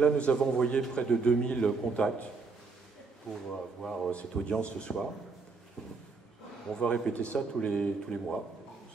là, nous avons envoyé près de 2000 contacts pour avoir cette audience ce soir. On va répéter ça tous les, tous les mois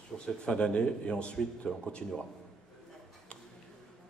sur cette fin d'année et ensuite on continuera.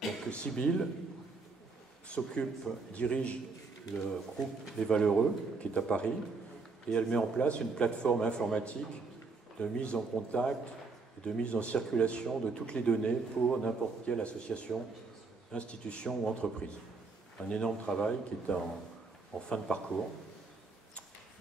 Donc Sibyl s'occupe, dirige le groupe Les Valeureux qui est à Paris et elle met en place une plateforme informatique de mise en contact de mise en circulation de toutes les données pour n'importe quelle association, institution ou entreprise. Un énorme travail qui est en, fin de parcours,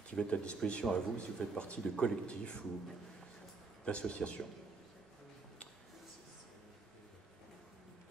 qui va être à disposition à vous si vous faites partie de collectifs ou d'associations.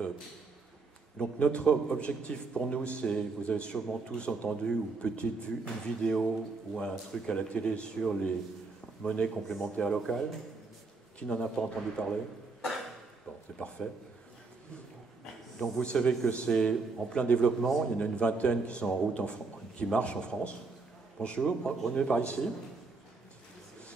Euh, donc notre objectif pour nous, c'est, vous avez sûrement tous entendu ou peut-être vu une vidéo ou un truc à la télé sur les monnaies complémentaires locales. Qui n'en a pas entendu parler? Bon, c'est parfait. Donc vous savez que c'est en plein développement. Il y en a une vingtaine qui sont en route, en qui marchent en France. Bonjour, venez par ici.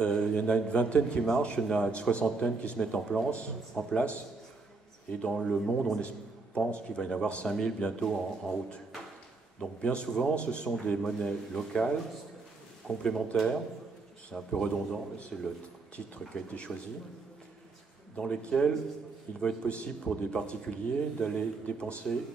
Euh, il y en a une vingtaine qui marchent, il y en a une soixantaine qui se mettent en place. Et dans le monde, on pense qu'il va y en avoir 5000 bientôt en, en route. Donc bien souvent, ce sont des monnaies locales, complémentaires, c'est un peu redondant, mais c'est le titre qui a été choisi, dans lesquelles il va être possible pour des particuliers d'aller dépenser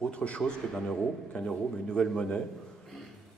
autre chose que d'un euro, qu'un euro, mais une nouvelle monnaie,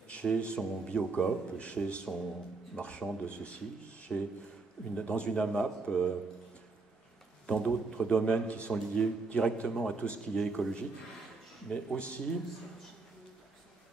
chez son biocop, chez son marchand de ceci, chez dans une AMAP, euh, dans d'autres domaines qui sont liés directement à tout ce qui est écologique, mais aussi,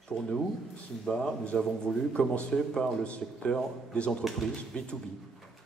pour nous, Simba, nous avons voulu commencer par le secteur des entreprises, B2B,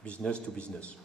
business to business,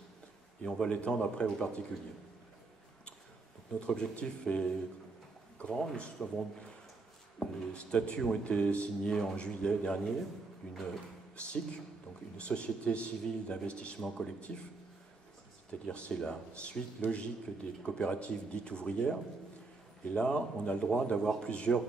et on va l'étendre après aux particuliers. notre objectif est grand, nous avons, les statuts ont été signés en juillet dernier, une SIC, donc une société civile d'investissement collectif, c'est-à-dire c'est la suite logique des coopératives dites ouvrières. Et là, on a le droit d'avoir plusieurs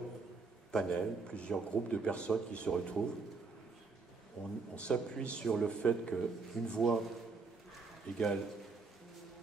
panels, plusieurs groupes de personnes qui se retrouvent. On, s'appuie sur le fait qu'une voix égale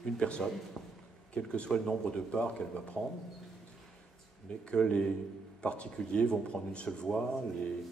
une personne, quel que soit le nombre de parts qu'elle va prendre, mais que les particuliers vont prendre une seule voix, les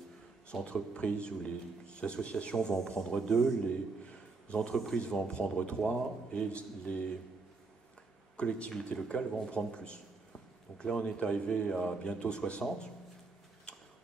entreprises ou les associations vont en prendre deux, les les entreprises vont en prendre trois et les collectivités locales vont en prendre plus. Donc là, on est arrivé à bientôt 60.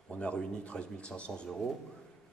On a réuni 13 500 euros.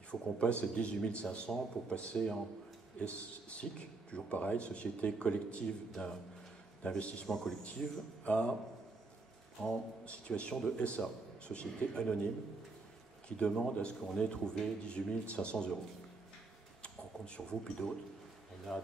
Il faut qu'on passe à 18 500 pour passer en SIC, toujours pareil, Société collective d'investissement collectif, en situation de SA, Société anonyme, qui demande à ce qu'on ait trouvé 18 500 euros sur vous, puis d'autres. On a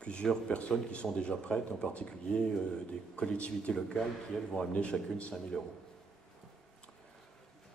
plusieurs personnes qui sont déjà prêtes, en particulier euh, des collectivités locales qui, elles, vont amener chacune 5000 euros.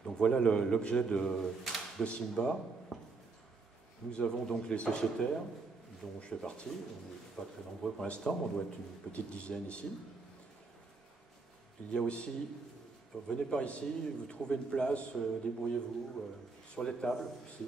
Donc voilà l'objet de, de, Simba. Nous avons donc les sociétaires, dont je fais partie. On n'est pas très nombreux pour l'instant, on doit être une petite dizaine ici. Il y a aussi, venez par ici, vous trouvez une place, euh, débrouillez-vous, euh, sur les tables, ici.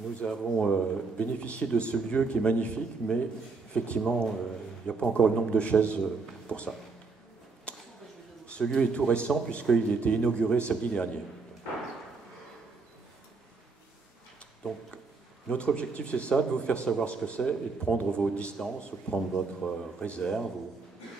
Nous avons euh, bénéficié de ce lieu qui est magnifique, mais effectivement, il n'y a pas encore le nombre de chaises pour ça. Ce lieu est tout récent puisqu'il a été inauguré samedi dernier. Donc, notre objectif, c'est ça, de vous faire savoir ce que c'est et de prendre vos distances, de prendre votre réserve,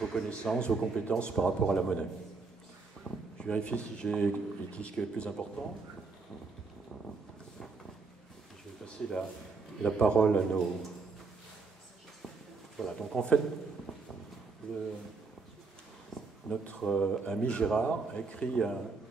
vos connaissances, vos compétences par rapport à la monnaie. Je vérifie si j'ai dit ce qui est le plus important la, parole à nos. Voilà, donc en fait, notre euh, ami Gérard a écrit,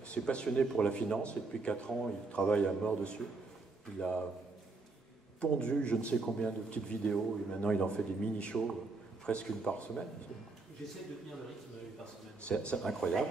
s'est passionné pour la finance et depuis 4 ans, il travaille à mort dessus. Il a pondu je ne sais combien de petites vidéos et maintenant il en fait des mini-shows, presque une par semaine. J'essaie de tenir le rythme une par semaine. C'est incroyable.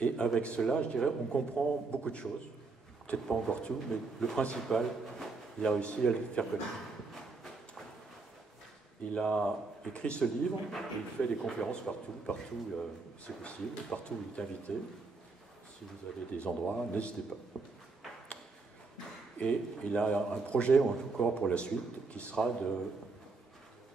Et avec cela, je dirais, on comprend beaucoup de choses peut-être pas encore tout, mais le principal, il a réussi à le faire connaître. Il a écrit ce livre, il fait des conférences partout, partout euh, c'est possible, partout où il est invité. Si vous avez des endroits, n'hésitez pas. Et il a un projet encore pour la suite qui sera de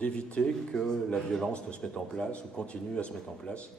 d'éviter que la violence ne se mette en place ou continue à se mettre en place,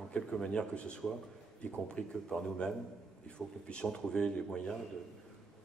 en quelque manière que ce soit, y compris que par nous-mêmes. Il faut que nous puissions trouver les moyens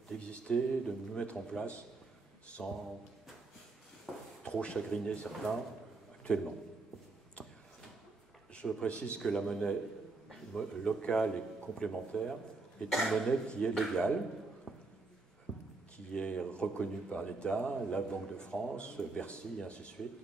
d'exister, de, nous mettre en place sans trop chagriner certains actuellement. Je précise que la monnaie locale et complémentaire est une monnaie qui est légale, qui est reconnue par l'État, la Banque de France, Bercy, et ainsi de suite.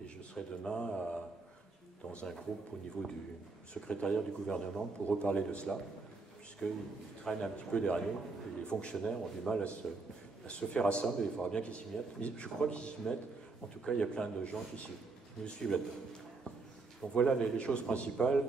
Et je serai demain dans un groupe au niveau du secrétariat du gouvernement pour reparler de cela, puisqu'il traîne un petit peu derrière. Les fonctionnaires ont du mal à se, à se faire à ça, mais il faudra bien qu'ils s'y mettent. Je crois qu'ils s'y mettent. En tout cas, il y a plein de gens qui, nous suivent là-dedans. Donc voilà les, choses principales.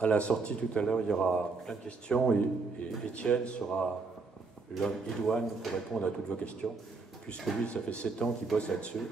À la sortie tout à l'heure, il y aura plein de questions et, et Étienne sera l'homme idoine pour répondre à toutes vos questions, puisque lui, ça fait sept ans qu'il bosse là-dessus.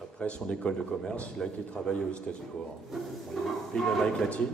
Après son école de commerce, il a été travaillé aux États-Unis, en pays d'Amérique latine,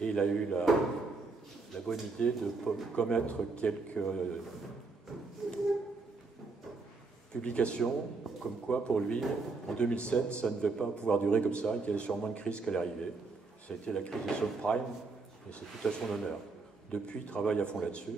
et il a eu la, la bonne idée de commettre quelques publications comme quoi, pour lui, en 2007, ça ne devait pas pouvoir durer comme ça, et qu'il y avait sûrement une crise qui allait arriver. Ça a été la crise des subprimes, et c'est tout à son honneur. Depuis, il travaille à fond là-dessus.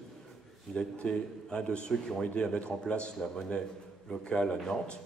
Il a été un de ceux qui ont aidé à mettre en place la monnaie locale à Nantes,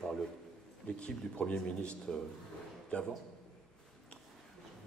par l'équipe du Premier ministre euh, d'avant.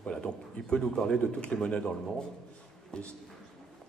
Voilà, donc il peut nous parler de toutes les monnaies dans le monde,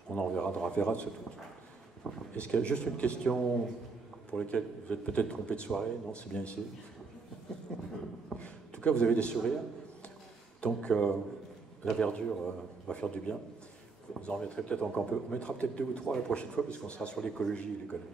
on en verra, verra ce tout. Est-ce qu'il y a juste une question pour lesquels vous êtes peut-être trompé de soirée? Non, c'est bien ici. en tout cas, vous avez des sourires. Donc, euh, la verdure euh, va faire du bien. Vous en mettrez peut-être encore un peu. On mettra peut-être deux ou trois la prochaine fois, puisqu'on sera sur l'écologie et l'économie.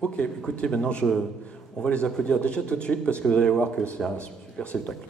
Ok, écoutez, maintenant, on va les applaudir déjà tout de suite, parce que vous allez voir que c'est un super spectacle.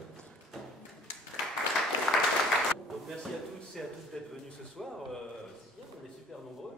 merci à tous et à toutes d'être venus ce soir. Euh, c'est bien, on est super nombreux.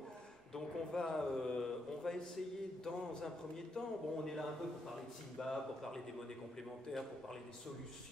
Donc, on va on va essayer dans un premier temps, bon, on est là un peu pour parler de Simba, pour parler des monnaies complémentaires, pour parler des solutions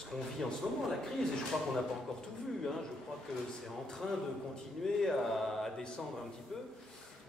ce qu'on vit en ce moment, la crise, et je crois qu'on n'a pas encore tout vu. Hein. je crois que c'est en train de continuer à, descendre un petit peu.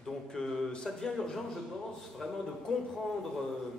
Donc euh, ça devient urgent, je pense, vraiment de comprendre euh,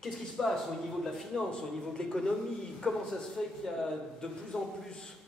qu'est-ce qui se passe au niveau de la finance, au niveau de l'économie, comment ça se fait qu'il y a de plus en plus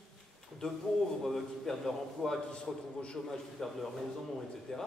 de pauvres euh, qui perdent leur emploi, qui se retrouvent au chômage, qui perdent leur maison, etc.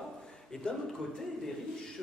Et d'un autre côté, des riches,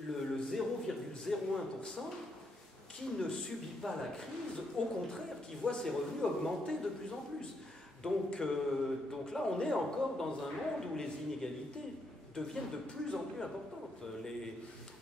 le, 0,01% qui ne subit pas la crise, au contraire, qui voit ses revenus augmenter de plus en plus. Donc, euh, donc là, on est encore dans un monde où les inégalités deviennent de plus en plus importantes.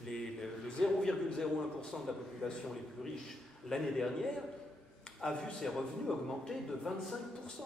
Le 0,01% de la population les plus riches l'année dernière a vu ses revenus augmenter de 25%.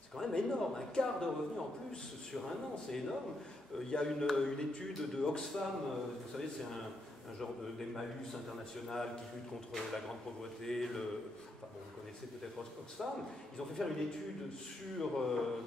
C'est quand même énorme, un quart de revenus en plus sur un an, c'est énorme. Euh, il y a une, étude de Oxfam, euh, vous savez, c'est un, genre d'Emmaüs international qui lutte contre la grande pauvreté. Le, enfin vous connaissez peut-être Oxfam. Ils ont fait faire une étude sur euh,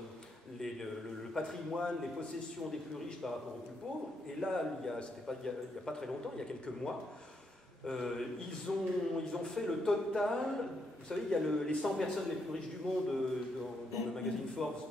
le, patrimoine, les possessions des plus riches par rapport aux plus pauvres. Et là, il n'y a, a, pas très longtemps, il y a quelques mois, euh, ils, ont, ils ont fait le total, vous savez, il y a les 100 personnes les plus riches du monde euh, dans, le magazine Forbes,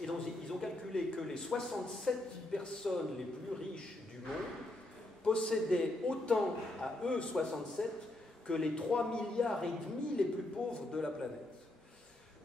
et donc ils ont calculé que les 67 personnes les plus riches du monde possédaient autant à eux 67 que les 3 milliards et demi les plus pauvres de la planète.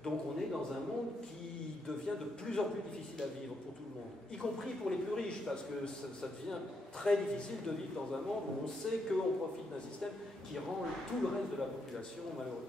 Donc on est dans un monde qui devient de plus en plus difficile à vivre pour tout le monde, y compris pour les plus riches, parce que ça, devient très difficile de vivre dans un monde où on sait qu'on profite d'un système qui rend tout le reste de la population malheureux.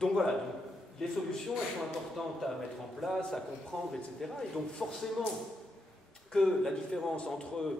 Donc voilà, les solutions, elles sont importantes à mettre en place, à comprendre, etc. Et donc forcément que la différence entre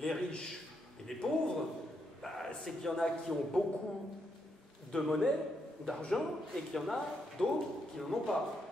les riches et les pauvres, bah, c'est qu'il y en a qui ont beaucoup de monnaie, d'argent, et qu'il y en a d'autres qui n'en ont pas.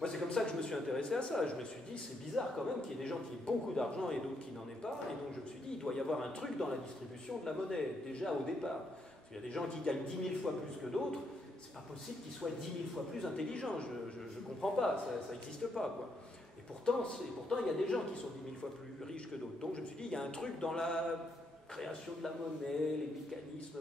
Moi, c'est comme ça que je me suis intéressé à ça. Je me suis dit, c'est bizarre quand même qu'il y ait des gens qui aient beaucoup d'argent et d'autres qui n'en aient pas. Et donc, je me suis dit, il doit y avoir un truc dans la distribution de la monnaie, déjà au départ. Parce qu'il y a des gens qui gagnent 10 000 fois plus que d'autres. C'est pas possible qu'ils soient 10 000 fois plus intelligents. Je ne comprends pas. Ça n'existe pas, quoi. Et pourtant, et pourtant, il y a des gens qui sont 10 000 fois plus riches que d'autres. Donc, je me suis dit, il y a un truc dans la création de la monnaie, les mécanismes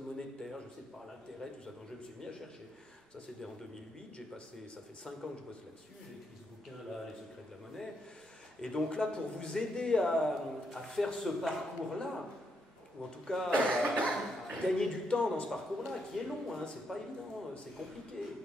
monétaires, je sais pas, l'intérêt, tout ça. Donc, je me suis mis à chercher. Ça, c'était en 2008. J'ai passé, ça fait 5 ans que je bosse là-dessus. J'ai écrit ce bouquin-là, Les secrets de la monnaie. Et donc là, pour vous aider à, faire ce parcours-là, ou en tout cas à gagner du temps dans ce parcours-là, qui est long, hein, c'est pas évident, c'est compliqué.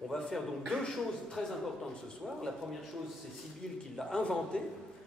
On va faire donc deux choses très importantes ce soir. La première chose, c'est Sibylle qui l'a inventé.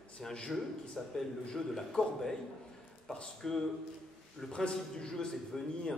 C'est un jeu qui s'appelle le jeu de la corbeille, parce que le principe du jeu, c'est de venir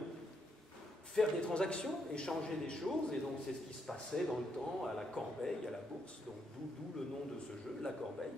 faire des transactions, échanger des choses, et donc c'est ce qui se passait dans le temps à la corbeille, à la bourse, donc d'où le nom de ce jeu, la corbeille.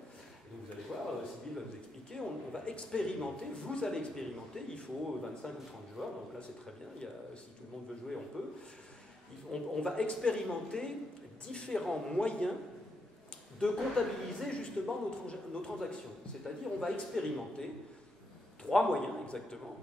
donc vous allez voir, euh, Sybille va vous expliquer, on, va expérimenter, vous allez expérimenter, il faut 25 ou 30 joueurs, donc là c'est très bien, si tout le monde veut jouer, on peut. On, va expérimenter différents moyens de comptabiliser justement nos transactions. C'est-à-dire on va expérimenter trois moyens exactement,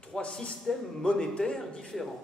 trois systèmes monétaires différents.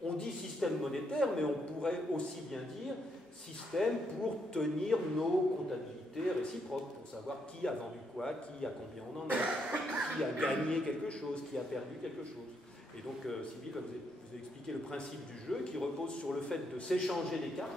On dit système monétaire, mais on pourrait aussi bien dire système pour tenir nos comptabilités réciproques, pour savoir qui a vendu quoi, qui a combien on en a, qui a gagné quelque chose, qui a perdu quelque chose. Et donc, euh, Sylvie, comme vous avez expliqué le principe du jeu, qui repose sur le fait de s'échanger des cartes.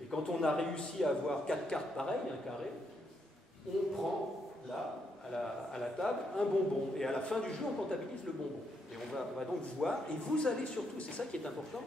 Et quand on a réussi à avoir quatre cartes pareilles, un carré, on prend là, à la, table un bonbon. Et à la fin du jeu, on comptabilise le bonbon. Et on va, on va donc voir, et vous allez surtout, c'est ça qui est important,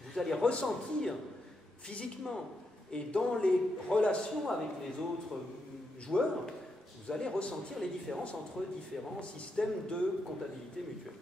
vous allez ressentir physiquement et dans les relations avec les autres joueurs, vous allez ressentir les différences entre différents systèmes de comptabilité mutuelle.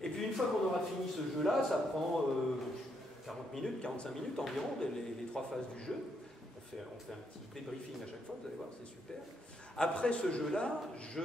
Et puis une fois qu'on aura fini ce jeu-là, ça prend 40 euh, minutes, 45 minutes environ, les, les, trois phases du jeu. On fait, on fait un petit débriefing à chaque fois, vous allez voir, c'est super. Après ce jeu-là, je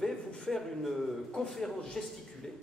vais vous faire une conférence gesticulée,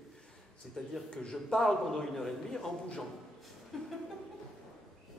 c'est-à-dire que je parle pendant une heure et demie en bougeant.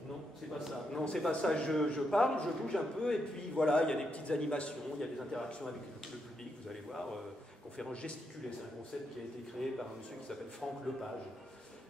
Non, c'est pas ça. Non, c'est pas ça. Je, parle, je bouge un peu, et puis voilà, il y a des petites animations, il y a des interactions avec le, public, vous allez voir. Euh, conférence gesticulée, c'est un concept qui a été créé par un monsieur qui s'appelle Franck Lepage,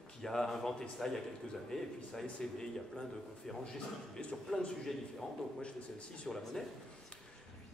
qui a inventé ça il y a quelques années, et puis ça a essaimé. Il y a plein de conférences gesticulées sur plein de sujets différents. Donc moi, je fais celle-ci sur la monnaie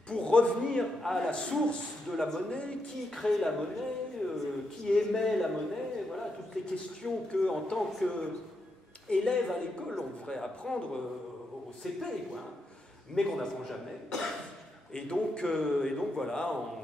pour revenir à la source de la monnaie, qui crée la monnaie, euh, qui émet la monnaie, voilà, toutes les questions que, en tant qu'élève à l'école, on devrait apprendre euh, au CP, hein, mais qu'on n'apprend jamais. Et donc, euh, et donc voilà, en,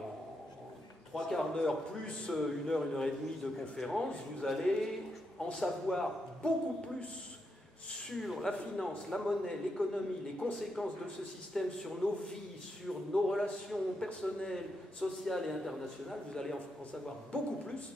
trois quarts d'heure plus une heure, une heure et demie de conférence, vous allez en savoir beaucoup plus sur la finance, la monnaie, l'économie, les conséquences de ce système sur nos vies, sur nos relations personnelles, sociales et internationales, vous allez en savoir beaucoup plus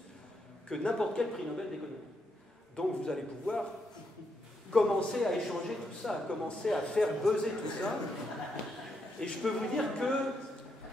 que n'importe quel prix Nobel d'économie. Donc vous allez pouvoir commencer à échanger tout ça, commencer à faire buzzer tout ça. Et je peux vous dire que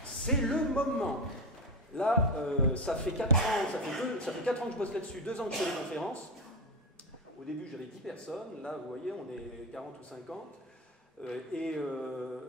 c'est le moment. Là, euh, ça fait 4 ans, ça fait, ça fait 4 ans que je bosse là-dessus, 2 ans que je fais des conférences. Au début, j'avais 10 personnes. Là, vous voyez, on est 40 ou 50. Euh, et euh,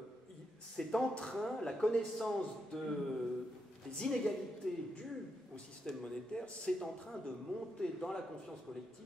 c'est en train, la connaissance de, des inégalités dues au système monétaire, c'est en train de monter dans la confiance collective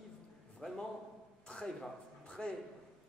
vraiment très grave. Très,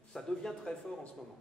ça devient très fort en ce moment.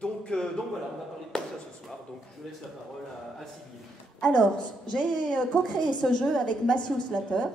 Donc, euh, donc voilà, on va parler de tout ça ce soir. Donc je laisse la parole à, à Alors, j'ai co-créé ce jeu avec Matthew Slater.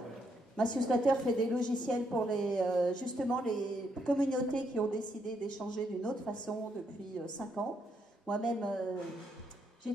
Matthew Slater fait des logiciels pour les, euh, justement les communautés qui ont décidé d'échanger d'une autre façon depuis 5 euh, ans. Moi-même, euh,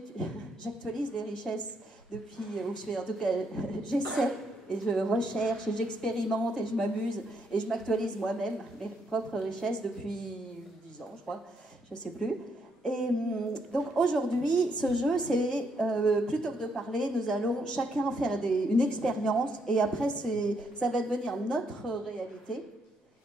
j'actualise les richesses depuis où je fais. En tout cas, j'essaie et je recherche et j'expérimente et je m'amuse et je m'actualise moi-même mes propres richesses depuis 10 ans, je crois, je ne sais plus. Et hum, donc aujourd'hui, ce jeu, c'est euh, plutôt que de parler, nous allons chacun faire une expérience et après, ça va devenir notre réalité.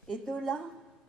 Et de là,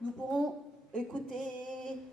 nous pourrons écouter,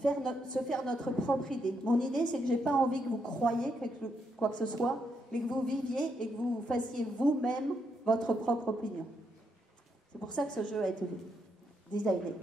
faire se faire notre propre idée. Mon idée, c'est que je n'ai pas envie que vous croyiez quoi que ce soit, mais que vous viviez et que vous fassiez vous-même votre propre opinion. C'est pour ça que ce jeu a été designé.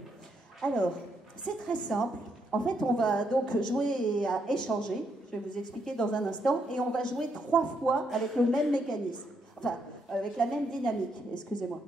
Alors, c'est très simple. En fait, on va donc jouer à échanger, je vais vous expliquer dans un instant, et on va jouer trois fois avec le même mécanisme, enfin, avec la même dynamique, excusez-moi.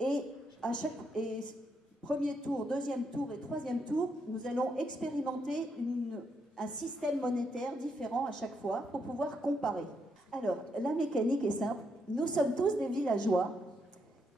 Et à chaque premier tour, deuxième tour et troisième tour, nous allons expérimenter un système monétaire différent à chaque fois pour pouvoir comparer. Alors, la mécanique est simple. Nous sommes tous des villageois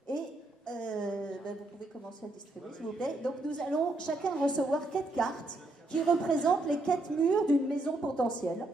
et euh, ben, vous pouvez commencer à distribuer, s'il vous plaît. Donc, nous allons chacun recevoir quatre cartes qui représentent les quatre murs d'une maison potentielle.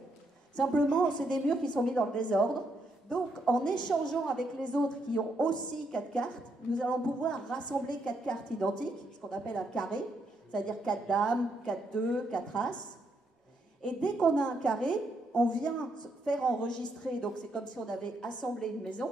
Simplement, c'est des murs qui sont mis dans le désordre. Donc, en échangeant avec les autres qui ont aussi quatre cartes, nous allons pouvoir rassembler quatre cartes identiques, ce qu'on appelle un carré, c'est-à-dire quatre dames, quatre deux, quatre as. Et dès qu'on a un carré, on vient faire enregistrer, donc c'est comme si on avait assemblé une maison,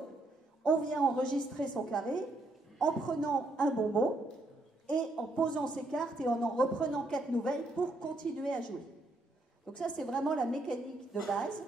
on vient enregistrer son carré en prenant un bonbon et en posant ses cartes et en en reprenant quatre nouvelles pour continuer à jouer. Donc ça, c'est vraiment la mécanique de base.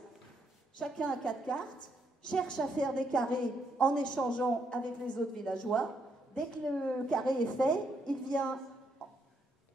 Chacun a quatre cartes, cherche à faire des carrés en échangeant avec les autres villageois. Dès que le carré est fait, il vient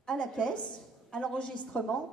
à la caisse, à l'enregistrement,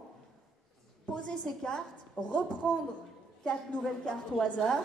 poser ses cartes, reprendre quatre nouvelles cartes au hasard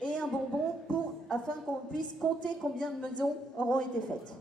et un bonbon pour, afin qu'on puisse compter combien de maisons auront été faites.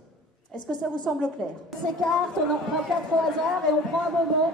Est-ce que ça vous semble clair? Ces cartes, on en prend quatre au hasard et on prend un bonbon.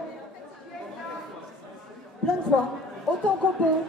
Plein de fois, autant qu'on peut.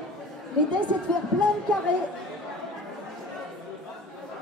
L'idée, c'est de faire plein de carrés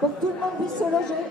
pour que tout le monde puisse se loger.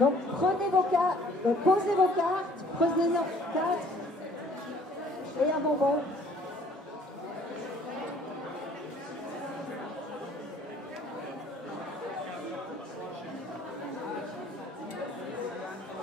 Donc prenez vos cartes, euh, posez vos cartes, prenez vos cartes et un bonbon.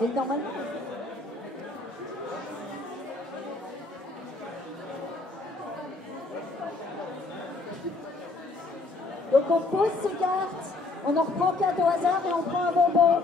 Et normalement. Donc on pose ses cartes, on en reprend quatre au hasard et on prend un bonbon.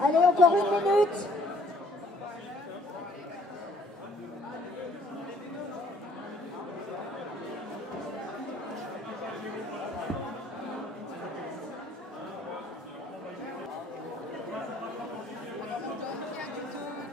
Allez, encore une minute.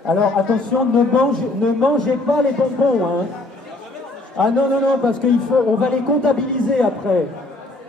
Alors attention, ne mangez, pas les bonbons. Hein. Ah non, non, non, parce qu'il faut, on va les comptabiliser après.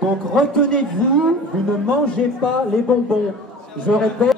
Donc retenez-vous, vous ne mangez pas les bonbons. Je répète.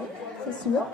Oui, c'est sûr.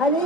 Allez.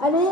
Allez.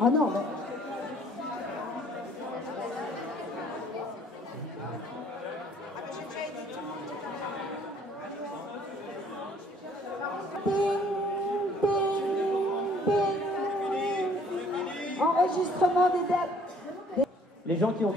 Ah non, mais...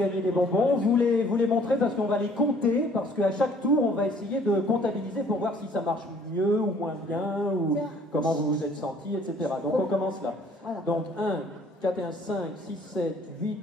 Gagné des bonbons, vous les, vous les montrez parce qu'on va les compter, parce qu'à chaque tour, on va essayer de comptabiliser pour voir si ça marche mieux ou moins bien, ou Tiens. comment vous vous êtes senti, etc. Donc on commence là. Voilà. Donc 1, 4 et 1, 5, 6, 7, 8,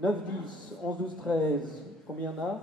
9, 10, 11, 12, 13. Combien il y en a?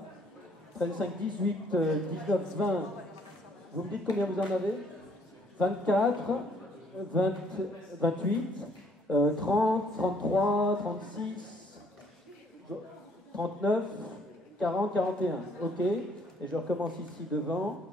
13, 5, 18, euh, 19, 20. Vous me dites combien vous en avez? 24, 20, 28, euh, 30, 33, 36, 39, 40, 41. Ok. Et je recommence ici devant.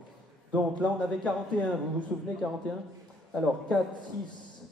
Donc là, on avait 41. Vous vous souvenez, 41 Alors, 4, 6,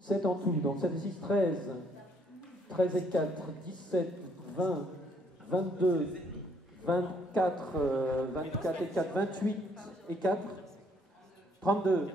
7 en tout. Donc 7 et 6, 13. 13 et 4, 17, 20, 22, 24, euh, 24 et 4, 28 et 4, 32,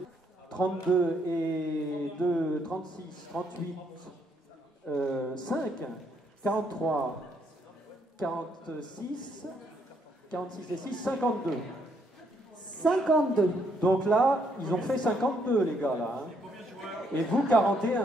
32 et 2, 36, 38, euh, 5, 43, 46, 46 et 6, 52. 52. Donc là, ils ont fait 52, les gars, là. hein. Et vous, 41.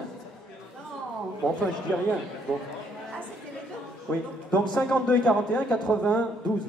Bon, enfin, je dis rien. Bon. Oui. Donc 52 et 41, 92.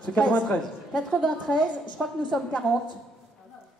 C'est 93. 93, je crois que nous sommes 40,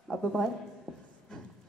à peu près.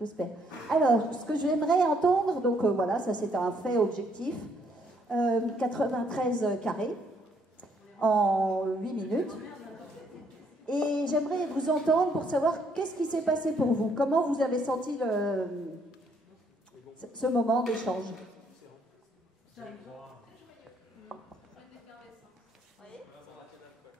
J'espère. Alors, ce que j'aimerais entendre, donc euh, voilà, ça c'est un fait objectif. Euh, 93 carrés en 8 minutes. Et j'aimerais vous entendre pour savoir qu'est-ce qui s'est passé pour vous. Comment vous avez senti le, ce moment d'échange?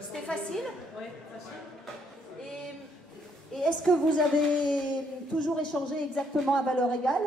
C'était facile? Oui, facile. Et, et est-ce que vous avez toujours échangé exactement à valeur égale?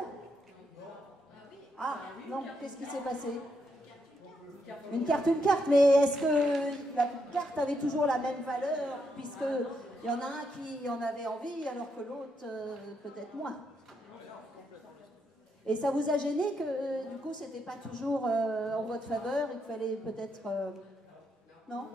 Ah, non, qu'est-ce qui s'est passé? Une carte, une carte, mais est-ce que la carte avait toujours la même valeur Puisqu'il y en a un qui en avait envie alors que l'autre euh, peut-être moins? Et ça vous a gêné que euh, du coup c'était pas toujours euh, en votre faveur qu'il fallait peut-être. non?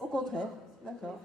Au contraire, d'accord.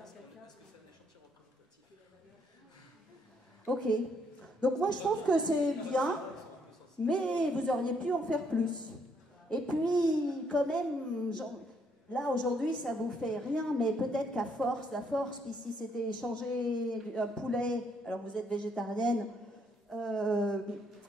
Ok. Donc moi je trouve que c'est bien, mais vous auriez pu en faire plus. Et puis quand même, là aujourd'hui ça vous fait rien, mais peut-être qu'à force, la force, puis si c'était échanger un poulet, alors vous êtes végétarienne, euh,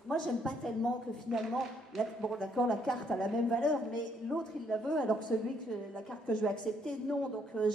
moi j'aime pas tellement que finalement, la- bon d'accord la carte a la même valeur, mais l'autre il la veut alors que celui que la carte que je vais accepter non. Donc euh,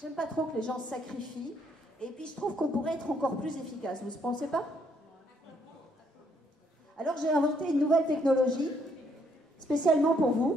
j'aime pas trop que les gens se sacrifient. Et puis je trouve qu'on pourrait être encore plus efficace. Vous ne pensez pas? Alors j'ai inventé une nouvelle technologie spécialement pour vous.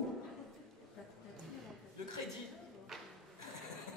Le crédit.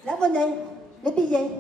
La monnaie, les billets.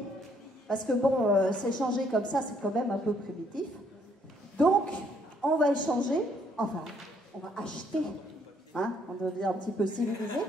Parce que bon, euh, s'échanger comme ça, c'est quand même un peu primitif. Donc, on va échanger, enfin, on va acheter, hein, on devient un petit peu civilisé,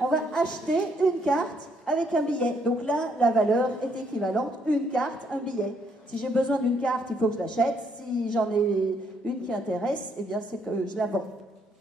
on va acheter une carte avec un billet. Donc là, la valeur est équivalente, une carte, un billet. Si j'ai besoin d'une carte, il faut que je l'achète. Si j'en ai une qui intéresse, eh bien, c'est que je la vends.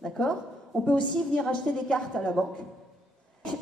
D'accord? On peut aussi venir acheter des cartes à la banque.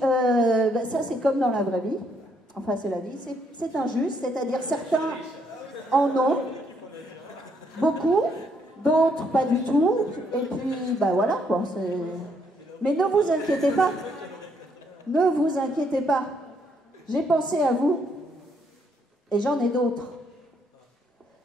Euh, ben, ça, c'est comme dans la vraie vie. Enfin, c'est la vie. C'est- injuste, c'est-à-dire certains en ont, beaucoup, d'autres pas du tout. Et puis, ben voilà quoi. Mais ne vous inquiétez pas. Ne vous inquiétez pas. J'ai pensé à vous et j'en ai d'autres.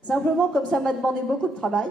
Simplement, comme ça m'a demandé beaucoup de travail,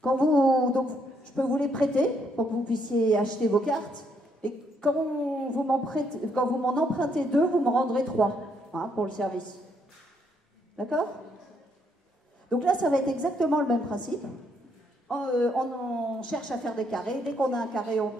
quand vous, donc, je peux vous les prêter pour que vous puissiez acheter vos cartes. Et quand vous m'en empruntez deux, vous me rendrez trois hein, pour le service. D'accord? Donc là, ça va être exactement le même principe. On, euh, on cherche à faire des carrés. Dès qu'on a un carré, on,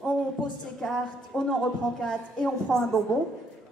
on pose ses cartes, on en reprend quatre et on prend un bonbon.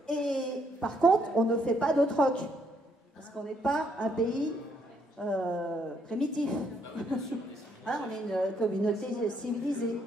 Et par contre, on ne fait pas de troc. Parce qu'on n'est pas un pays euh, primitif. Hein, on est une communauté civilisée.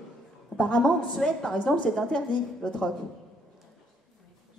Apparemment, en Suède, par exemple, c'est interdit, le troc.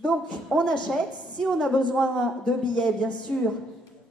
Donc, on achète. Si on a besoin de billets, bien sûr,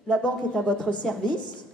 la banque est à votre service.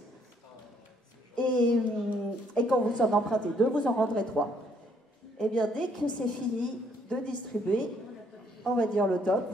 Et, hum, et quand vous en empruntez deux, vous en rendrez trois. Et bien, dès que c'est fini de distribuer, on va dire le top.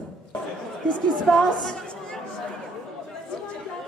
Qu'est-ce qui se passe?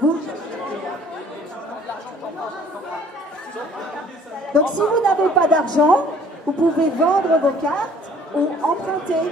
Donc, si vous n'avez pas d'argent, vous pouvez vendre vos cartes ou emprunter.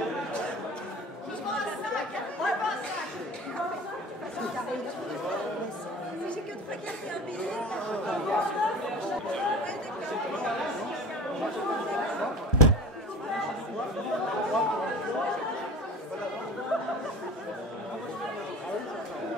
J'ai que trois cartes et un billet.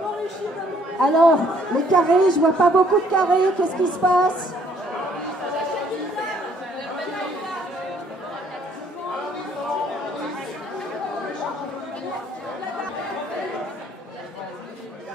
Ouais, Alors, les carrés, je vois pas beaucoup de carrés. Qu'est-ce qui se passe?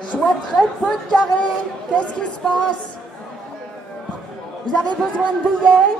Je vois très peu de carrés. Qu'est-ce qui se passe? Vous avez besoin de billets?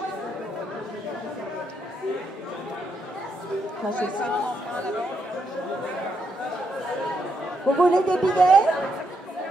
Vous voulez des billets?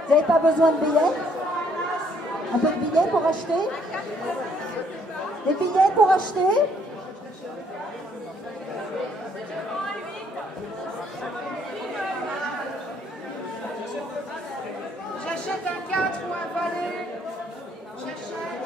Vous n'avez pas besoin de billets? Un peu de billets pour acheter? Des billets pour acheter? J'achète un 4 ou un valet. J'achète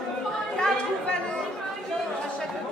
4 ou valet. J'achète un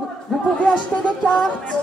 4. Vous pouvez acheter des cartes.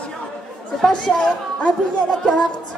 C'est pas cher. Un billet à la carte.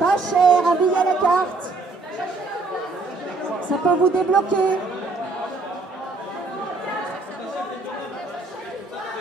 Pas cher, un billet à la carte. Ça peut vous débloquer.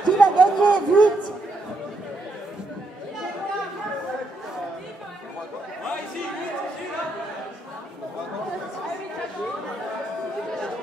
Qui va gagner Vite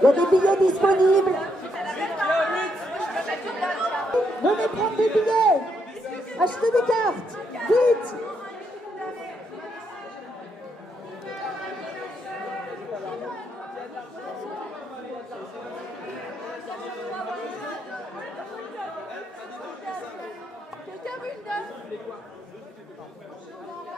Il y a des billets disponibles. Venez prendre des billets. Achetez des cartes. Vite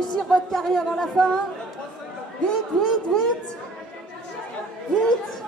réussir votre carrière avant la fin. Vite, vite, vite. Vite.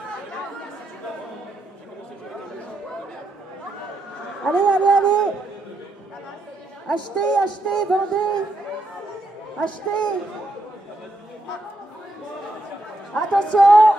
Allez, allez, allez. Achetez, achetez, vendez. Achetez. Attention.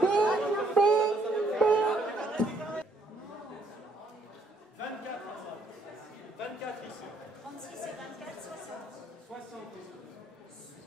Bing, bing, bing. 24 24 ici.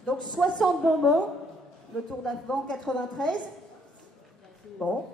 Donc 60 bonbons, le tour d'avant 93. Bon.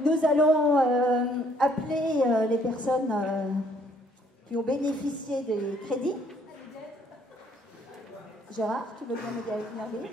Nous allons euh, appeler euh, les personnes euh, qui ont bénéficié des crédits. Gérard, tu veux bien m'aider avec Merlin?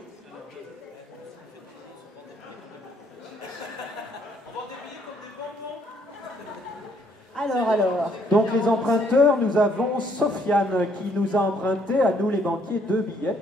Alors, alors. Donc les emprunteurs, nous avons Sofiane qui nous a emprunté à nous les banquiers deux billets.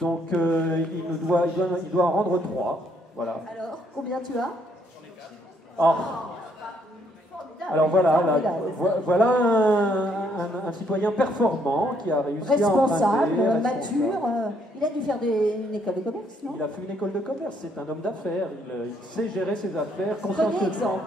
Donc euh, il, nous doit, il, doit, il doit en rendre trois. Voilà. Alors, combien tu as Oh, alors voilà, là, voilà un, un- un citoyen performant qui a réussi à Responsable, euh, responsable. mature. euh, il a dû faire des- une école de commerce, non? Il a fait une école de commerce, c'est un homme d'affaires, il, euh, il sait gérer ses affaires Premier exemple.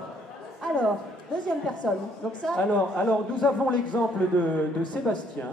Alors, deuxième personne. Donc ça, Alors, alors, nous avons l'exemple de, de Sébastien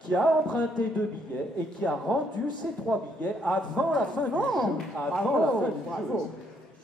qui a emprunté deux billets et qui a rendu ces trois billets avant la fin Bravo, du jeu. Avant bravo, la fin du bravo.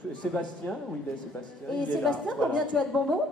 jeu. Sébastien, où il est Sébastien et il Sébastien, voilà. combien tu as de bonbons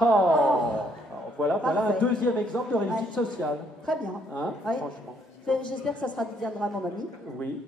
Oh Alors, Voilà, voilà un deuxième exemple de réussite sociale. Très bien. Hein, Oui. Franchement. J'espère que ça sera deviendra mon ami. Oui.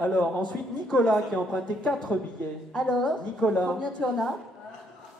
Alors, ensuite, Nicolas qui a emprunté quatre billets. Alors, Nicolas. combien tu en as?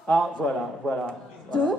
Ah, voilà, voilà. Deux.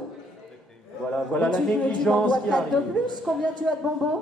Voilà, voilà Et la tu, veux- tu m'en négligence dois qui quatre de arrive. plus? Combien tu as de bonbons?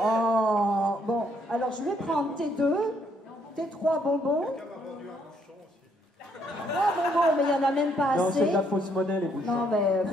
Oh, bon. Alors, je vais prendre tes deux, tes trois bonbons. Trois bonbons, mais il n'y en a même pas Non, c'est assez. de la fausse monnaie, les bouchons. Non, mais. euh,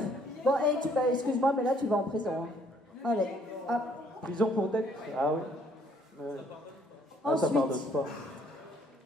Bon, hey, tu- bah, excuse-moi, mais là, tu vas en prison. hein. Allez, hop. Prison pour dette Ah oui. Euh, ah, ça pardonne pas.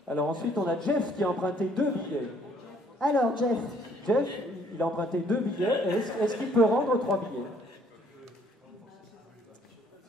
Alors ensuite, on a Jeff qui a emprunté deux billets. Alors, Jeff, Jeff, il a emprunté deux billets. Est-ce qu'il peut rendre trois billets?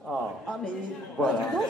Ah, Ah, mais. Voilà. Ah, donc,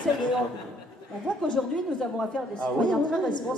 on, on voit qu'aujourd'hui, nous avons affaire à des Ah oui, citoyens très oui. hein, ils sont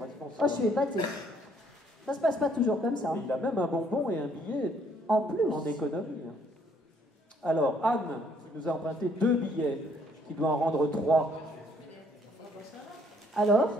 responsables. Oh, je suis épatée. Ça se passe pas toujours comme ça. Il a même un bonbon et un billet En plus. en économie. Alors, Anne, qui nous a emprunté deux billets, qui doit en rendre trois. Alors,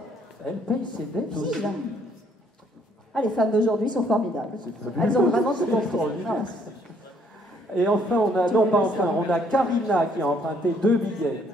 Elle paye ses dettes aussi. Ah, les femmes d'aujourd'hui sont formidables. Elles ont vraiment tout compris. Ah. Et enfin, on a, non pas enfin, on a Karina qui a emprunté deux billets.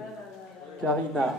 Karina.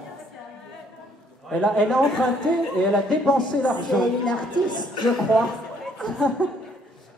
Elle a, elle a emprunté et elle a dépensé l'argent. C'est une artiste, je crois.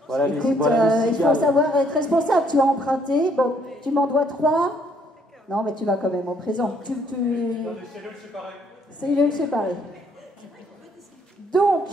Voilà les, Écoute, les euh, il faut savoir être responsable. Tu as emprunté, bon, tu m'en dois trois. Non, mais tu vas quand même en prison. Tu, tu... Cellules séparées. Donc,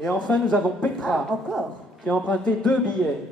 Et enfin, nous avons ah, Petra encore. qui a emprunté deux billets.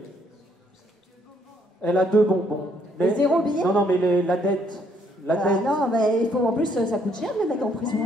Elle a deux bonbons. Zéro billet Non, non, mais les- la dette. La Ah, dette. non, mais il faut, en plus, ça coûte cher de les mettre en prison.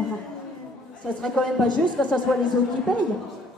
Ça serait quand même pas juste que ce soit les autres qui payent.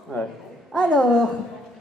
Ouais. Alors,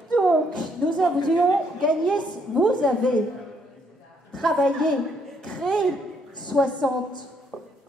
donc, nous avions gagné, vous avez travaillé, créé 60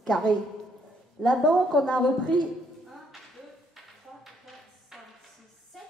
carrés. La banque en a repris. 7.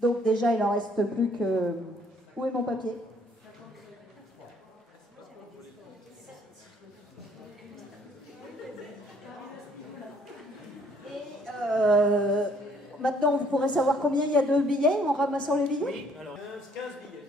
Donc déjà, il en reste plus que... Où est mon papier? Euh, maintenant, vous pourrez savoir combien il y a de billets en ramassant les billets? Oui, alors 15, 15 billets.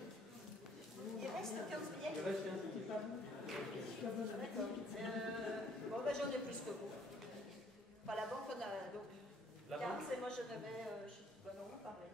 Il reste 15 billets Il reste 15 billets. Bon, ben j'en ai plus que vous. Enfin, la banque, on a donc 15 et moi je devais. Euh, je... ben non, pareil.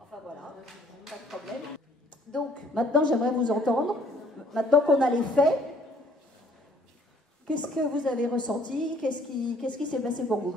Enfin voilà, pas de problème. Donc, maintenant j'aimerais vous entendre. Maintenant qu'on a les faits, Qu'est-ce que vous avez ressenti? Qu'est-ce qui qu'est-ce qui s'est passé pour vous?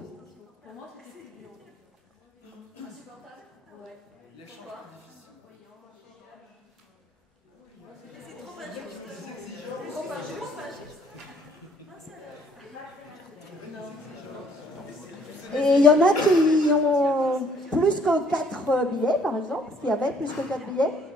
Et il y en a qui ont plus que 4 billets, par exemple, qui avaient plus que 4 billets.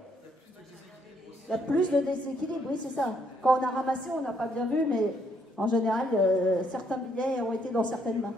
Il y a plus de déséquilibre, oui, c'est ça. Quand on a ramassé, on n'a pas bien vu, mais en général, euh, certains billets ont été dans certaines mains.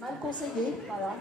Mal conseillé, voilà.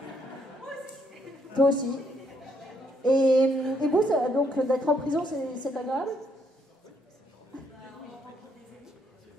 Toi aussi. Et, et vous, donc d'être en prison, c'est c'est agréable?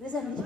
Les amis.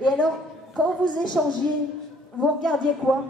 Et alors, quand vous échangiez, vous regardiez quoi?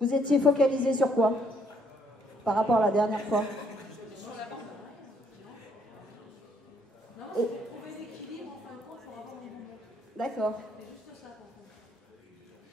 Vous étiez focalisé sur quoi Par rapport à la dernière fois Et- D'accord.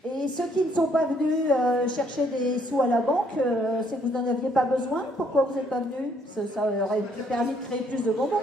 Et ceux qui ne sont pas venus euh, chercher des sous à la banque, euh, c'est que vous n'en aviez pas besoin? Pourquoi vous n'êtes pas venus? Ça, ça aurait permis de créer plus de bonbons.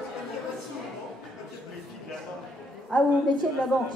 Ah, vous vous méfiez de la banque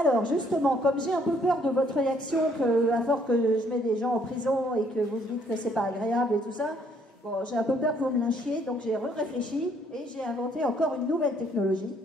alors justement, comme j'ai un peu peur de votre réaction, que, à force que je mets des gens en prison et que vous dites que c'est pas agréable et tout ça, j'ai un peu peur que vous me lynchiez, donc j'ai réfléchi et j'ai inventé encore une nouvelle technologie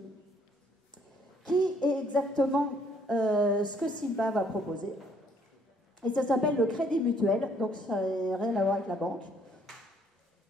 qui est exactement euh, ce que Silva va proposer. Et ça s'appelle le crédit mutuel, donc ça n'a rien à voir avec la banque.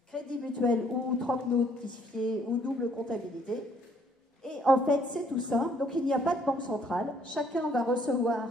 Crédit mutuel ou troc notifié ou double comptabilité. Et en fait, c'est tout simple. Donc, il n'y a pas de banque centrale. Chacun va recevoir.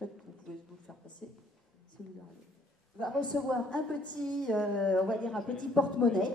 Vous pouvez vous faire passer. Va recevoir un petit, euh, on va dire un petit porte-monnaie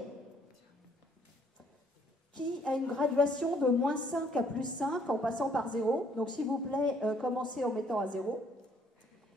qui a une graduation de moins 5 à plus 5 en passant par 0. Donc, s'il vous plaît, euh, commencez en mettant à 0.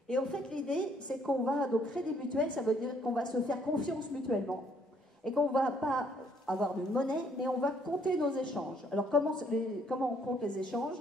Et en fait, l'idée, c'est qu'on va, donc crédit mutuel, ça veut dire qu'on va se faire confiance mutuellement et qu'on va pas avoir de monnaie, mais on va compter nos échanges. Alors comment, on compte les échanges?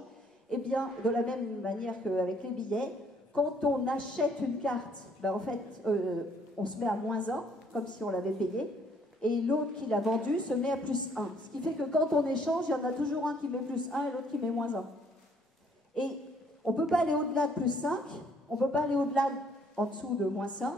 Eh bien, de la même manière qu'avec les billets, quand on achète une carte, ben, en fait, euh, on se met à moins 1, comme si on l'avait payé, et l'autre qui l'a vendu se met à plus 1. Ce qui fait que quand on échange, il y en a toujours un qui met plus 1 et l'autre qui met moins 1. Et on ne peut pas aller au-delà de plus 5, on ne peut pas aller au-delà, de- en dessous de moins 5.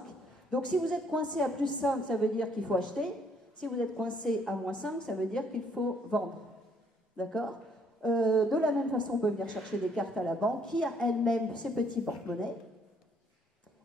Donc si vous êtes coincé à plus 5, ça veut dire qu'il faut acheter. Si vous êtes coincé à moins 5, ça veut dire qu'il faut vendre. D'accord Euh, De la même façon, on peut venir chercher des cartes à la banque qui a elle-même ses petits porte-monnaies.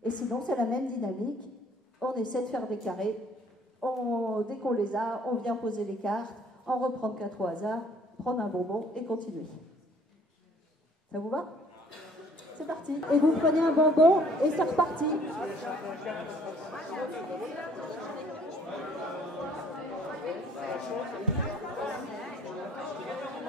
Et sinon, c'est la même dynamique. On essaie de faire des carrés. On- dès qu'on les a, on vient poser les cartes, en reprendre quatre au hasard, prendre un bonbon et continuer. Ça vous va C'est parti. Et vous prenez un bonbon et c'est reparti.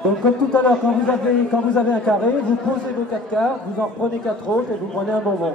Donc comme tout à l'heure, quand vous avez quand vous avez un carré, vous posez vos quatre cartes, vous en reprenez quatre autres et vous prenez un bonbon.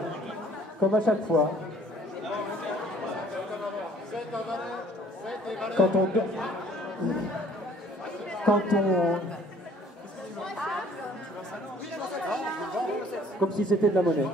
Comme à chaque fois. Quand on quand on comme si c'était de la monnaie.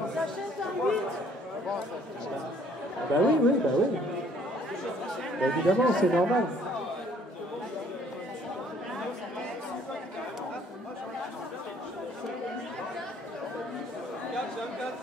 Bah oui, oui, bah oui. Bah évidemment, c'est normal.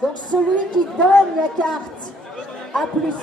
Donc celui qui donne la carte à plus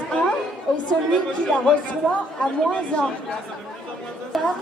1 et celui qui la reçoit à moins 1. Carte,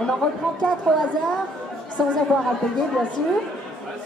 On en reprend 4 au hasard, sans avoir à payer bien sûr,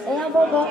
et un bonbon.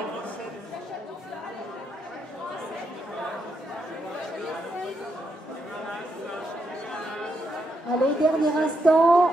Allez, dernier instant.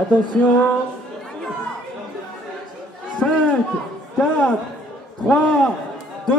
Attention. 5, 4, 3, 2,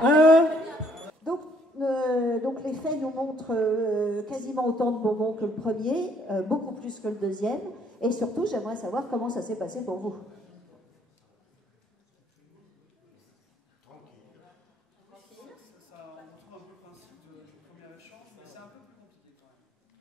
1. Donc, les faits nous montrent euh, quasiment autant de bonbons que le premier, euh, beaucoup plus que le deuxième. Et surtout, j'aimerais savoir comment ça s'est passé pour vous.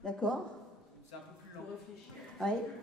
D'accord C'est un peu plus lent. Oui.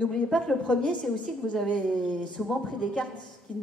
N'oubliez pas que le premier, c'est aussi que vous avez souvent pris des cartes qui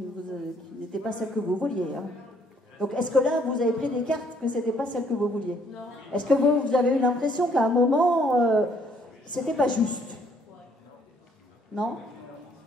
n'étaient pas celles que vous vouliez. hein. Donc, est-ce que là, vous avez pris des cartes que ce n'étaient pas celles que vous vouliez? Est-ce que vous, vous avez eu l'impression qu'à un moment, euh, c'était pas juste? Non?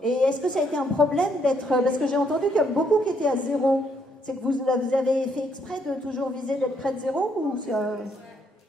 Et est-ce que ça a été un problème d'être. Parce que j'ai entendu qu'il y a beaucoup qui étaient à zéro. C'est que vous, vous avez fait exprès de toujours viser d'être près de zéro ou euh,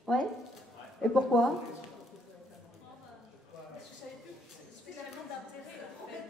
Ouais? Et pourquoi Parce que ça n'avait plus spécialement d'intérêt en fait.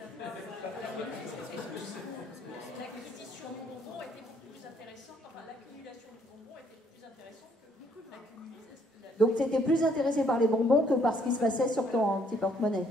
L'acquisition du bonbon était beaucoup plus intéressante, enfin l'accumulation du bonbon était plus intéressante que l'accumulation. Donc tu étais plus intéressé par les bonbons que par ce qui se passait sur ton petit porte-monnaie.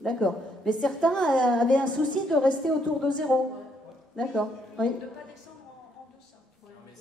D'accord. Mais certains euh, avaient un souci de rester autour de zéro. D'accord. Oui. De ne pas descendre en, deçà.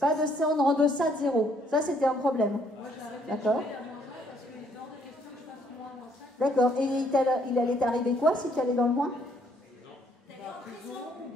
Pas descendre en deçà de zéro. Ça, c'était un problème. D'accord. D'accord. Et il, allait t'arriver quoi si tu allais dans le moins?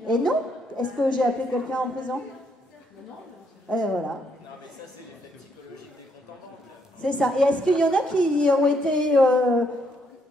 Et non? Est-ce que j'ai appelé quelqu'un en prison? Et voilà. Non, mais ça, c'est l'effet psychologique des comptes en banque. C'est ça. Et est-ce qu'il y en a qui ont été euh,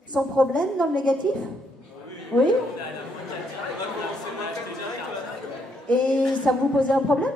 sans problème dans le négatif? Oui Et ça vous posait un problème?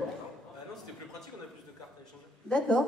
Ah non, c'était plus pratique, on a plus de cartes à échanger. D'accord.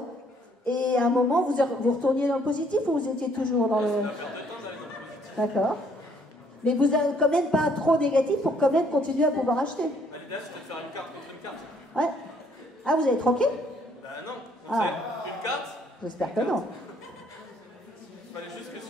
Et à un moment, vous, vous retourniez dans le positif ou vous étiez toujours dans le... D'accord. Mais vous n'êtes quand même pas trop négatif pour quand même continuer à pouvoir acheter. Bah, L'idéal, c'était de faire une carte contre une carte. Ouais. Ah, vous avez troqué? Bah non, donc Ah. une carte, J'espère que non.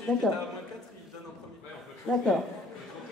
D'accord. à moins 4, il donne en premier. D'accord.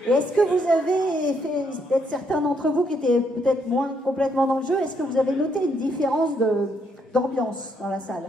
Et est-ce que vous avez fait, peut-être certains d'entre vous qui étaient peut-être moins complètement dans le jeu, est-ce que vous avez noté une différence de- d'ambiance dans la salle?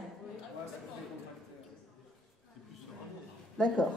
D'accord.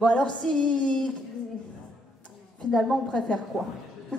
Bon, alors si. Finalement, on préfère quoi?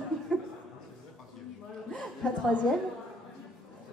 La troisième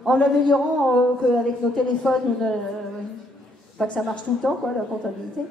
En l'améliorant euh, qu'avec nos téléphones, on ne- pas que ça marche tout le temps, quoi, la comptabilité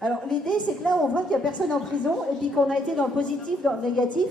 Alors l'idée, c'est que là, on voit qu'il n'y a personne en prison et puis qu'on a été dans le positif, dans le négatif.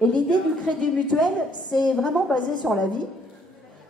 Et l'idée du crédit mutuel, c'est vraiment basé sur la vie.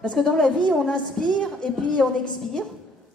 Parce que dans la vie, on inspire et puis on expire.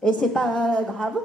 Et c'est pas grave.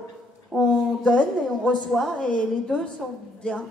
On donne et on reçoit et les deux sont bien.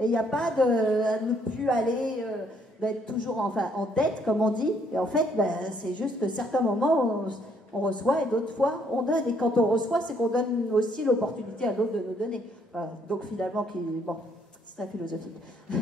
Et il n'y a pas de à ne plus aller euh, d'être toujours enfin, en dette, comme on dit. Et en fait, ben, c'est juste que certains moments, on, reçoit et d'autres fois, on donne. Et quand on reçoit, c'est qu'on donne aussi l'opportunité à l'autre de nous donner. Donc finalement, qui, bon, c'est très philosophique.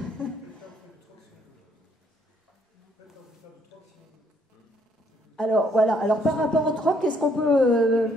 Alors voilà, alors par rapport au troc, qu'est-ce qu'on peut... euh,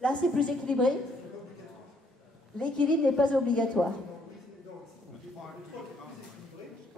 Là, c'est plus équilibré. L'équilibre n'est pas obligatoire.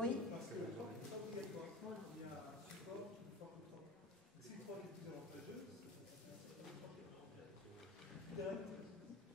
Oui.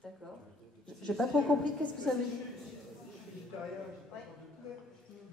D'accord. J'ai pas trop compris qu'est-ce que ça veut dire.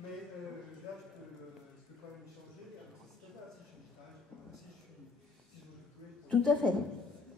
Mais euh, là, je peux, je peux quand même changer. Alors, si c'est pas si je suis végétarien, si je suis. Si je plus. Tout à fait.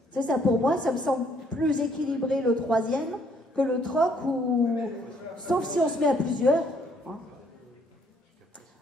C'est ça, pour moi, ça me semble plus équilibré le troisième que le troc, ou... sauf si on se met à plusieurs.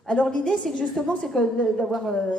Alors l'idée, c'est que justement, c'est que d'avoir, euh,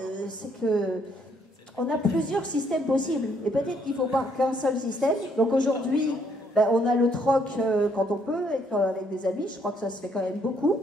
on a plusieurs systèmes possibles, et peut-être qu'il ne faut pas qu'un seul système. Donc aujourd'hui, ben, on a le troc euh, quand on peut, avec des amis, je crois que ça se fait quand même beaucoup.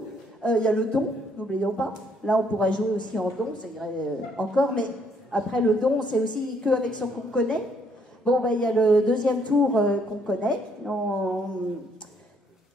Euh, Il y a le don, n'oublions pas. Là, on pourrait jouer aussi en don, ça irait encore, mais après le don, c'est aussi qu'avec ce qu'on connaît. Bon, ben, il y a le deuxième tour qu'on connaît. On-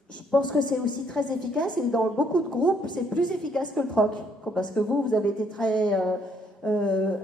Je pense que c'est aussi très efficace et dans beaucoup de groupes, c'est plus efficace que le troc. Parce que vous, vous avez été très euh, euh,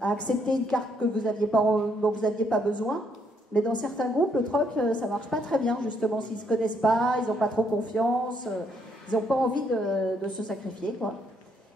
à, accepter une carte que vous aviez pas, dont vous n'aviez pas besoin. Mais dans certains groupes, le troc, euh, ça marche pas très bien, justement, s'ils se connaissent pas, ils n'ont pas trop confiance, ils n'ont pas envie de, se sacrifier, quoi.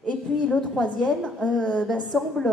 Et puis le troisième euh, ben, semble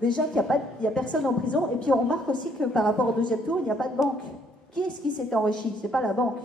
déjà qu'il n'y a, a personne en prison. Et puis on remarque aussi que par rapport au deuxième tour, il n'y a pas de banque. Qui est-ce qui s'est enrichi? C'est pas la banque.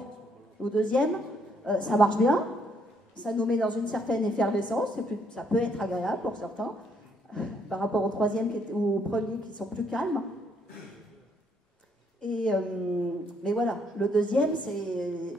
Au deuxième, euh, ça marche bien. Ça nous met dans une certaine effervescence. Ça peut être agréable pour certains. Par rapport au troisième ou au premier qui sont plus calmes. Et, euh, mais voilà, le deuxième, c'est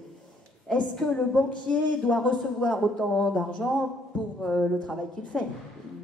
Est-ce que le banquier doit recevoir autant d'argent pour euh, le travail qu'il fait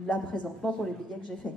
Là, présentement, pour les billets que j'ai faits?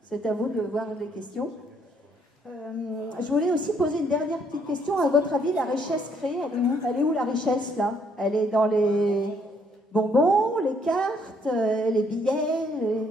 C'est à vous de voir les questions. Euh, je voulais aussi poser une dernière petite question. À votre avis, la richesse créée, elle est où Elle est où la richesse là? Elle est dans les bonbons, les cartes, euh, les billets les-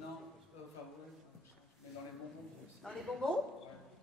Non, enfin, ouais, mais dans les bonbons? aussi.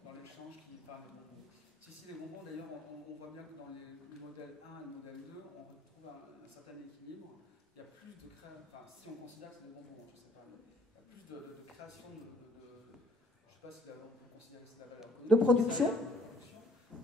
Dans l'échange qui parle des bonbons. Si, si, les bonbons, d'ailleurs, on, voit bien que dans les, le modèle 1 et le modèle 2, on retrouve un, un certain équilibre. Il y a plus de création, enfin, si on considère que c'est des bonbons, je sais pas, mais il y a plus de, de création de, sais pas si la, on peut considérer que c'est la valeur De production. de production,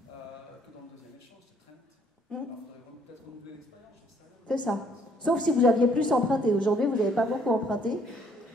euh, que dans le deuxième échange, c'est très net. Mm. Alors, il faudrait peut-être renouveler l'expérience, j'en sais rien. C'est ça. Sauf si vous aviez plus emprunté. Aujourd'hui, vous n'avez pas beaucoup emprunté.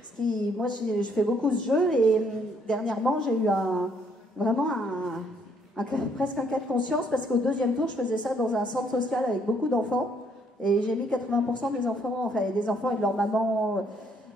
Ce qui, moi, je, je fais beaucoup ce jeu et hum, dernièrement, j'ai eu un, vraiment un, presque un cas de conscience parce qu'au deuxième tour, je faisais ça dans un centre social avec beaucoup d'enfants et j'ai mis 80% des enfants, enfin des enfants et de leur maman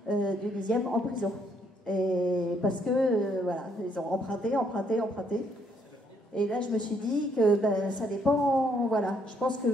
euh, du dixième en prison. Et parce que, euh, voilà, ils ont emprunté, emprunté, emprunté. Et là, je me suis dit que ben, ça dépend, voilà, je pense que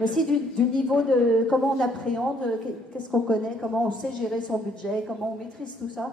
aussi du, du niveau de comment on appréhende, qu'est- qu'est-ce qu'on connaît, comment on sait gérer son budget, comment on maîtrise tout ça.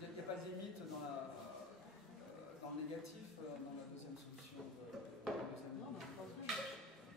Il n'y a, pas de limite dans, la, euh, dans le négatif, euh, dans la deuxième solution.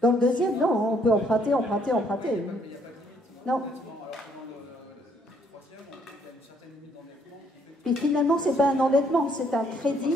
Dans le deuxième, non, on peut emprunter, emprunter, emprunter. Il n'y a pas de limite. Non. Honnêtement, alors que dans le, le troisième, on trouve qu'il y a une certaine limite d'endettement qui fait que Et finalement, c'est pas un endettement, c'est un crédit,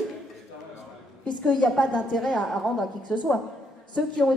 puisqu'il n'y a pas d'intérêt à, rendre à qui que ce soit. Ceux qui ont,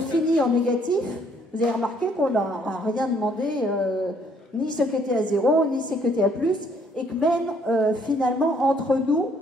fini en négatif, vous avez remarqué qu'on leur a rien demandé, euh, ni ceux qui étaient à zéro, ni ceux qui étaient à plus, et que même euh, finalement, entre nous,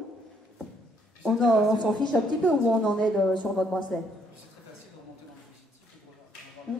on, en- on s'en fiche un petit peu où on en est de- sur notre bracelet. le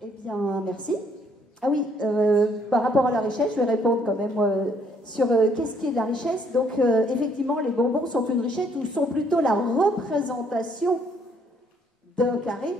Eh bien, merci. Ah oui, euh, par rapport à la richesse, je vais répondre quand même euh, sur euh, qu'est-ce qui est de la richesse? Donc, effectivement, les bonbons sont une richesse ou sont plutôt la représentation d'un carré.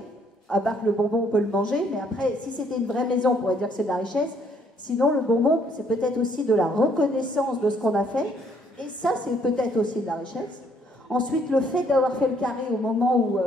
À part que le bonbon, on peut le manger, mais après, si c'était une vraie maison, on pourrait dire que c'est de la richesse. Sinon, le bonbon, c'est peut-être aussi de la reconnaissance de ce qu'on a fait. Et ça, c'est peut-être aussi de la richesse. Ensuite, le fait d'avoir fait le carré au moment où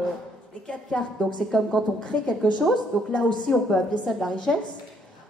les quatre cartes, donc c'est comme quand on crée quelque chose. Donc là aussi, on peut appeler ça de la richesse.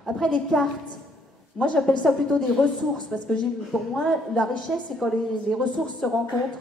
Après, les cartes, moi j'appelle ça plutôt des ressources parce que pour moi, la richesse, c'est quand les, ressources se rencontrent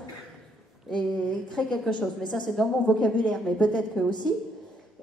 et créent quelque chose. Mais ça, c'est dans mon vocabulaire, mais peut-être que aussi.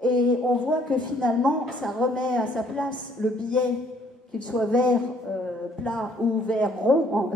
Et on voit que finalement, ça remet à sa place le billet, qu'il soit vert, euh, plat ou vert rond. en-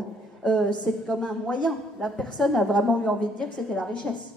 euh, c'est comme un moyen. La personne a vraiment eu envie de dire que c'était la richesse.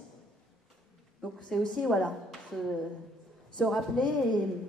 Donc c'est aussi, voilà, se, se rappeler et,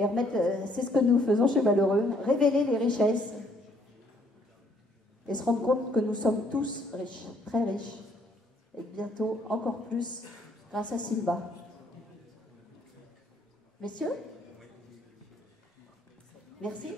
et remettre, euh, c'est ce que nous faisons chez Malheureux, révéler les richesses et se rendre compte que nous sommes tous riches, très riches, et bientôt encore plus grâce à Silva. Messieurs? Merci.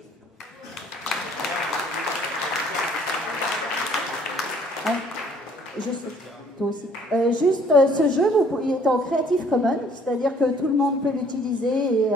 Je sais, toi aussi. Euh, juste, euh, ce jeu, il est en Creative Commons, c'est-à-dire que tout le monde peut l'utiliser et,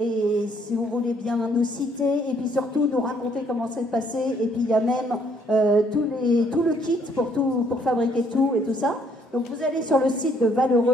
et si vous voulez bien nous citer et puis surtout nous raconter comment c'est passé et puis il y a même euh, tout le kit pour, fabriquer tout et tout ça. Donc vous allez sur le site de vous,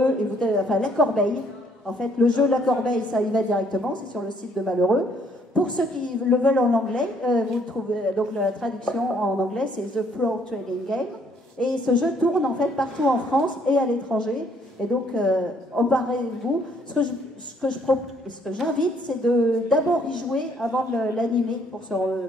enfin la Corbeille. En fait, le jeu La Corbeille, ça y va directement, c'est sur le site de Valheureux. Pour ceux qui le veulent en anglais, euh, vous trouvez donc la traduction en anglais, c'est The Pro Trading Game. Et ce jeu tourne en fait partout en France et à l'étranger. Et donc, euh, emparez-vous. Ce que pro- ce j'invite, c'est de d'abord y jouer avant de l'animer,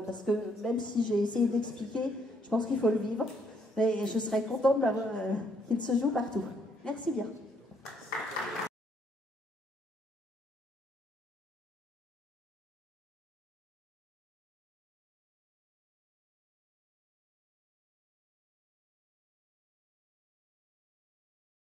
parce que même si j'ai essayé d'expliquer, je pense qu'il faut le vivre. Mais je serais contente euh, qu'il se joue partout. Merci bien.